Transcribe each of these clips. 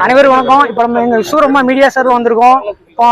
அனைவரும் வணக்கம். இப்போ நம்ம எங்க சூரம்மா மீடியா சார் வந்திருக்கோம். இப்போ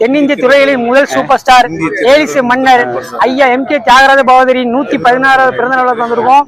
தென்னிந்திய துறைகளின் முதல் சூப்பர் ஸ்டார் ஏலிசு மன்னர் ஐயா எம் கே தியாகராஜ பகவதரி நூத்தி பதினாறாவது பிறந்த நாளுக்கு வந்திருக்கோம்.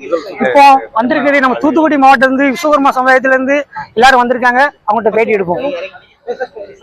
இப்போ வந்திருக்கிறது நம்ம தூத்துக்குடி மாவட்டத்திலிருந்து விஸ்வகர்மா சமுதாயத்துல இருந்து எல்லாரும் வந்திருக்காங்க. அவங்கள்ட்ட பேட்டி எடுப்போம்.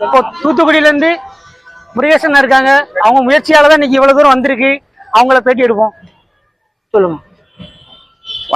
இப்போ தூத்துக்குடியில இருந்து முருகேசன் இருக்காங்க. அவங்க முயற்சியால தான் இன்னைக்கு இவ்வளவு தூரம் வந்திருக்கு. அவங்கள பேட்டி எடுப்போம். சொல்லுங்க.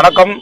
வணக்கம்.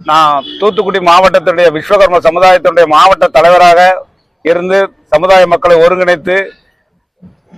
நான் தூத்துக்குடி மாவட்டத்துடைய விஸ்வகர்ம சமுதாயத்தினுடைய மாவட்ட தலைவராக இருந்து சமுதாய மக்களை ஒருங்கிணைத்து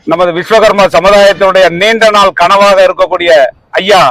நமது விஸ்வகர்ம சமுதாயத்தினுடைய நீண்ட நாள் கனவாக இருக்கக்கூடிய ஐயா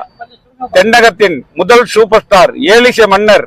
தென்னகத்தின் முதல் சூப்பர் ஸ்டார் ஏலிச மன்னர்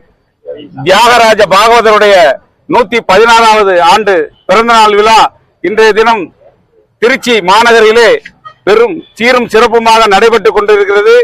தியாகராஜ பாகவதருடைய நூத்தி பதினாறாவது ஆண்டு பிறந்த நாள் விழா இன்றைய தினம் திருச்சி மாநகரிலே பெரும் சீரும் சிறப்புமாக நடைபெற்றுக் கொண்டிருக்கிறது.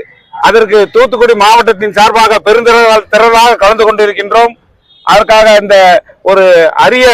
அதற்கு தூத்துக்குடி மாவட்டத்தின் சார்பாக பெருந்திரளாக திரளாக கலந்து கொண்டிருக்கின்றோம். அதற்காக இந்த ஒரு அரிய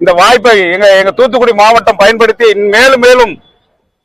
இந்த வாய்ப்பை எங்க எங்க தூத்துக்குடி மாவட்டம் பயன்படுத்தி மேலும் மேலும்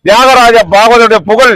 தியாகராஜ பாகவதனுடைய புகழ்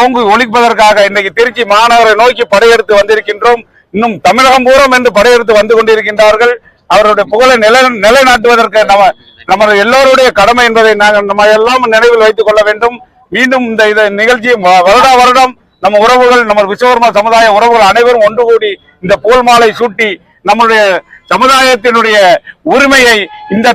ஓங்கி ஒழிப்பதற்காக இன்னைக்கு திருச்சி மாநகரை நோக்கி படையெடுத்து வந்திருக்கின்றோம். இன்னும் தமிழகம் பூரம் என்று படையெடுத்து வந்து கொண்டிருக்கின்றார்கள். அவருடைய புகழை நிலை நிலைநாட்டுவதற்கு நம்ம நமது எல்லோருடைய கடமை என்பதை நாங்கள் நம்ம எல்லாம் நினைவில் வைத்துக் கொள்ள வேண்டும். மீண்டும் இந்த இதை நிகழ்ச்சி வருடா வருடம் நம்ம உறவுகள் நம்ம விஸ்வகர்மா சமுதாய உறவுகள் அனைவரும் ஒன்று கூடி இந்த போல் மாலை சூட்டி நம்மளுடைய சமுதாயத்தினுடைய உரிமையை இந்த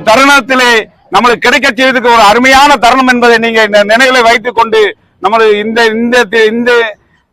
தருணத்திலே நம்மளுக்கு கிடைக்க செய்வதற்கு ஒரு அருமையான தருணம் என்பதை நீங்க இந்த நினைவில் வைத்துக் கொண்டு நமது இந்த இந்த தி- இந்த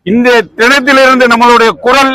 இந்த தினத்திலிருந்து நம்மளுடைய குரல்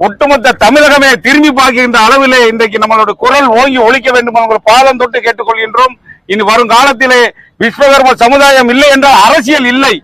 ஒட்டுமொத்த தமிழகமே திரும்பி பார்க்கின்ற அளவிலே இன்றைக்கு நம்மளுடைய குரல் ஓங்கி ஒழிக்க வேண்டும் உங்கள் பாதம் தொட்டு கேட்டுக்கொள்கின்றோம். இனி வரும் காலத்திலே விஸ்வகர்ம சமுதாயம் இல்லை என்றால் அரசியல் இல்லை.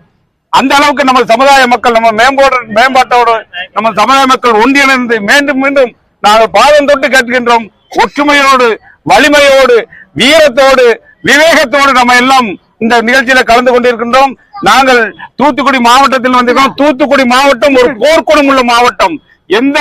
அந்த அளவுக்கு நம்ம சமுதாய மக்கள் நம்ம மேம்போட மேம்பாட்டோடு நம்ம சமுதாய மக்கள் ஒன்றிணைந்து மீண்டும் மீண்டும் நாங்கள் பாதம் தொட்டு கேட்கின்றோம். ஒற்றுமையோடு வலிமையோடு வீரத்தோடு விவேகத்தோடு நம்ம எல்லாம் இந்த நிகழ்ச்சியில கலந்து கொண்டிருக்கின்றோம். நாங்கள் தூத்துக்குடி மாவட்டத்தில் வந்திருக்கோம் தூத்துக்குடி மாவட்டம் ஒரு போர்க்குணம் உள்ள மாவட்டம். எந்த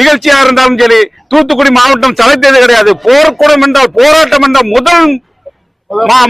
நிகழ்ச்சியா இருந்தாலும் சரி தூத்துக்குடி மாவட்டம் சளைத்தது கிடையாது. போர்க்குணம் என்றால் போராட்டம் என்ற முதல்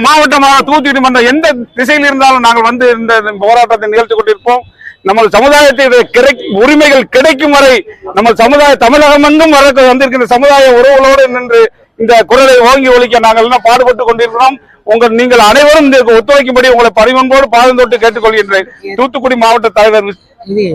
மாவட்டமாக தூத்துக்குடி மன்றம் எந்த திசையில் இருந்தாலும் நாங்கள் வந்து இந்த போராட்டத்தை நிகழ்த்தி கொண்டிருப்போம். நம்ம சமுதாயத்தினுடைய கிடை உரிமைகள் கிடைக்கும் வரை நம்ம சமுதாய தமிழகம் எங்கும் வர வந்திருக்கின்ற சமுதாய உறவுகளோடு நின்று இந்த குரலை ஓங்கி ஒழிக்க நாங்கள் எல்லாம் பாடுபட்டு கொண்டிருக்கிறோம்? உங்கள் நீங்கள் அனைவரும் ஒத்துழைக்கும்படி உங்களை பரிவன்போடு பாதம் தொட்டு கேட்டுக்கொள்கின்றேன். தூத்துக்குடி மாவட்ட தலைவர்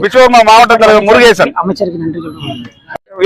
விஸ்வகர்மா மாவட்ட தலைவர் முருகேசன். அமைச்சருக்கு நன்றி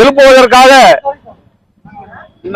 எழுப்புவதற்காக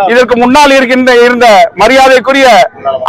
இதற்கு முன்னால் இருக்கின்ற இருந்த மரியாதைக்குரிய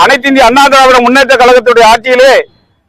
அனைத்து இந்திய அண்ணா திராவிட முன்னேற்ற கழகத்துடைய ஆட்சியிலே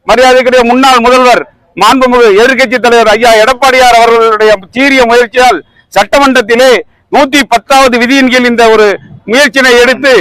மரியாதைக்குரிய முன்னாள் முதல்வர் மாண்புமிகு எதிர்கட்சி தலைவர் ஐயா எடப்பாடியார் அவர்களுடைய சீரிய முயற்சியால் சட்டமன்றத்திலே நூத்தி பத்தாவது விதியின் கீழ் இந்த ஒரு முயற்சியினை எடுத்து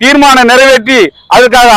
தீர்மானம் நிறைவேற்றி அதுக்காக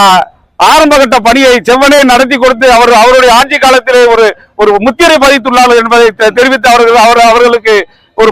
ஆரம்பகட்ட பணியை செவ்வனே நடத்தி கொடுத்து அவர் அவருடைய ஆட்சி காலத்திலே ஒரு ஒரு முத்திரை பதித்துள்ளார்கள் என்பதை தெரிவித்து அவர்கள் அவர் அவர்களுக்கு ஒரு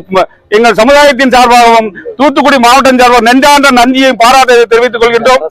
எங்கள் சமுதாயத்தின் சார்பாகவும் தூத்துக்குடி மாவட்டம் சார்பாக நெஞ்சான்ற நன்றியையும் பாராட்டத்தை தெரிவித்துக் கொள்கின்றோம்.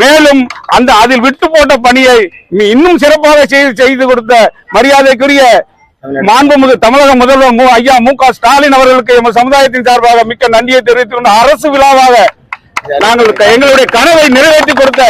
மேலும் அந்த அதில் விட்டு போட்ட பணியை இன்னும் சிறப்பாக செய்து செய்து கொடுத்த மரியாதைக்குரிய மாண்புமிகு தமிழக முதல்வர் மு ஐயா மு க ஸ்டாலின் அவர்களுக்கு எங்கள் சமுதாயத்தின் சார்பாக மிக்க நன்றியை தெரிவித்துக் கொண்டு அரசு விழாவாக நாங்கள் எங்களுடைய கனவை நிறைவேற்றி கொடுத்த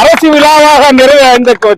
அரசு விழாவாக நிறைவே இந்த கொ-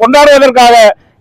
கொண்டாடுவதற்காக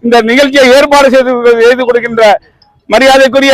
இந்த நிகழ்ச்சியை ஏற்பாடு செய்து செய்து கொடுக்கின்ற மரியாதைக்குரிய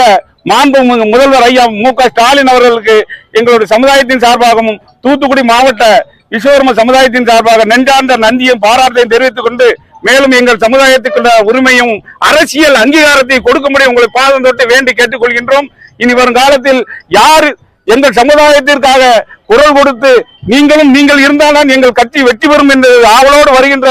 மாண்பு முதல்வர் ஐயா மு க ஸ்டாலின் அவர்களுக்கு எங்களுடைய சமுதாயத்தின் சார்பாகவும் தூத்துக்குடி மாவட்ட விஸ்வகர்ம சமுதாயத்தின் சார்பாக நெஞ்சார்ந்த நந்தியும் பாராட்டையும் தெரிவித்துக் கொண்டு மேலும் எங்கள் சமுதாயத்துக்குள்ள உரிமையும் அரசியல் அங்கீகாரத்தை கொடுக்கும்படி உங்களை பாதம் தொட்டு வேண்டி கேட்டுக்கொள்கின்றோம் இனி வரும் காலத்தில் யார் எங்கள் சமுதாயத்திற்காக குரல் கொடுத்து நீங்களும் நீங்கள் இருந்தால்தான் எங்கள் கட்சி வெற்றி பெறும் என்று ஆவலோடு வருகின்ற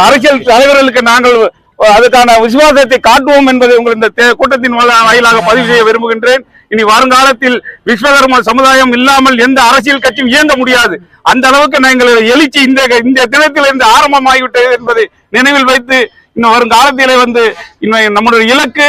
அரசியல் தலைவர்களுக்கு நாங்கள் அதுக்கான விசுவாசத்தை காட்டுவோம் என்பதை உங்கள் இந்த தே- கூட்டத்தின் வாயிலாக பதிவு செய்ய விரும்புகின்றேன். இனி வருங்காலத்தில் விஸ்வகர்ம சமுதாயம் இல்லாமல் எந்த அரசியல் கட்சியும் இயங்க முடியாது. அந்த அளவுக்கு நாங்கள் எழுச்சி இந்த இந்த தினத்திலிருந்து ஆரம்பமாகிவிட்டது என்பதை நினைவில் வைத்து இன்னும் வரும் காலத்திலே வந்து இன்னும் நம்முடைய இலக்கு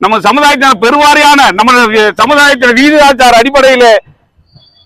நம்ம சமுதாயத்தின பெருவாரியான நம்ம சமுதாயத்தின் வீதாச்சார அடிப்படையில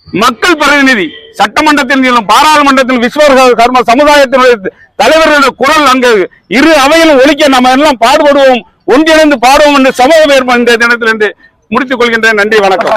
மக்கள் பிரதிநிதி சட்டமன்றத்தில் பாராளுமன்றத்தில் விஸ்வ கர்ம சமுதாயத்தினுடைய தலைவர்களுடைய குரல் அங்கு இரு அவையிலும் ஒழிக்க நம்ம எல்லாம் பாடுபடுவோம். ஒன்றிணைந்து பாடுவோம் என்று சமூகம் ஏற்ப இந்த தினத்தில் என்று முடித்துக் கொள்கின்றேன். நன்றி வணக்கம்.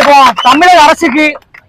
இப்போ தமிழக அரசுக்கு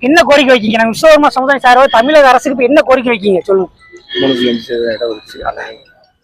என்ன கோரிக்கை வைக்கீங்க? நாங்க விஸ்வகர்மா சமுதாயம் சார்பாக தமிழக அரசுக்கு என்ன கோரிக்கை வைக்கீங்க? சொல்லுங்க.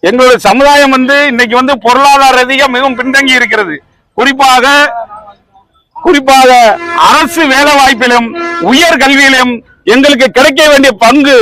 எங்களுடைய சமுதாயம் வந்து இன்னைக்கு வந்து பொருளாதார ரீதியா மிகவும் பின்தங்கி இருக்கிறது. குறிப்பாக குறிப்பாக அரசு வேலை வாய்ப்பிலும் உயர் கல்வியிலும் எங்களுக்கு கிடைக்க வேண்டிய பங்கு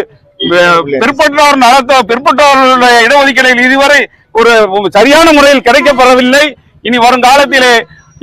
பிற்பட்டோர் நலத்த பிற்பட்டோர்களுடைய இடஒதுக்கீடுகள் இதுவரை ஒரு சரியான முறையில் கிடைக்கப்பெறவில்லை. இனி வருங்காலத்திலே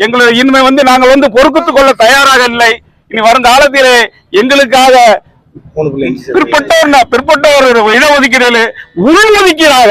எங்களை இனிமே வந்து நாங்கள் வந்து பொறுத்துக் கொள்ள தயாராக இல்லை. இனி வருங்காலத்திலே எங்களுக்காக பிற்பட்டோர் பிற்பட்டோர் இடஒதுக்கீடுகள் உள்ஒதுக்கீடாக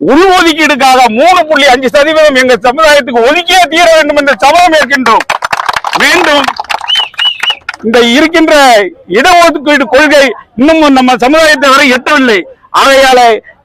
உள்ஒதுக்கீடுக்காக மூணு புள்ளி அஞ்சு சதவீதம் எங்க சமுதாயத்துக்கு ஒதுக்கியே தீர வேண்டும் என்ற சபதம் ஏற்கின்றோம். வேண்டும் இந்த இருக்கின்ற இடஒதுக்கீடு கொள்கை இன்னும் நம்ம சமுதாயத்தை வரை எட்டவில்லை. ஆகையால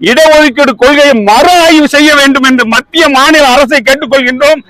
இடஒதுக்கீடு கொள்கையை மறு ஆய்வு செய்ய வேண்டும் என்று மத்திய மாநில அரசை கேட்டுக்கொள்கின்றோம்.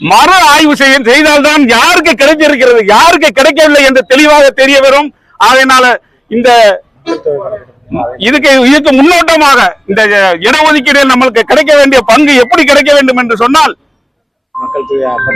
மறு ஆய்வு செய்ய செய்தால்தான் யாருக்கு கிடைத்திருக்கிறது யாருக்கு கிடைக்கவில்லை என்று தெளிவாக தெரிய வரும். ஆகையினால இந்த இதுக்கு இதுக்கு முன்னோட்டமாக இந்த இடஒதுக்கீடு நம்மளுக்கு கிடைக்க வேண்டிய பங்கு எப்படி கிடைக்க வேண்டும் என்று சொன்னால்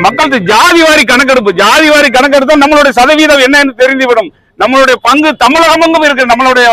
மக்களுக்கு ஜாதி வாரி கணக்கெடுப்பு ஜாதி வாரி கணக்கெடுத்தா நம்மளுடைய சதவீதம் என்னன்னு தெரிந்துவிடும். நம்மளுடைய பங்கு தமிழகமெங்கும் இருக்கு நம்மளுடைய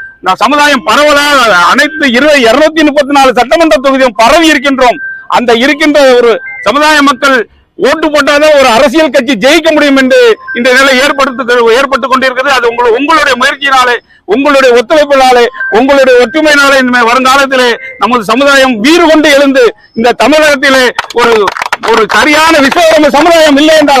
சமுதாயம் பரவலாக அனைத்து இருபது இருநூத்தி முப்பத்தி நாலு சட்டமன்ற தொகுதியும் பரவி இருக்கின்றோம். அந்த இருக்கின்ற ஒரு சமுதாய மக்கள் ஓட்டு போட்டாதான் ஒரு அரசியல் கட்சி ஜெயிக்க முடியும் என்று இந்த நிலை ஏற்படுத்த ஏற்பட்டு கொண்டிருக்கிறது. அது உங்கள் உங்களுடைய முயற்சியினாலே உங்களுடைய ஒத்துழைப்பினாலே உங்களுடைய ஒற்றுமையினாலே இந்த வருங்காலத்திலே நமது சமுதாயம் வீறு கொண்டு எழுந்து இந்த தமிழகத்திலே ஒரு ஒரு சரியான விஸ்வகர்ம சமுதாயம் இல்லை என்றால்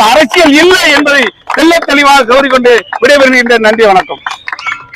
அரசியல் இல்லை என்பதை தெல்ல தெளிவாக கோரிக்கொண்டு விடைபெறுகின்றேன் நன்றி வணக்கம்.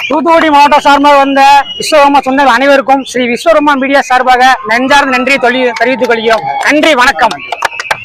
தூத்துக்குடி மாவட்டம் சார்பாக வந்த விஸ்வகர்மா சொந்தங்கள் அனைவருக்கும் ஸ்ரீ விஸ்வகர்மா மீடியா சார்பாக நெஞ்சார்ந்த நன்றியை தொழி- தெரிவித்துக் கொள்கிறோம். நன்றி வணக்கம்.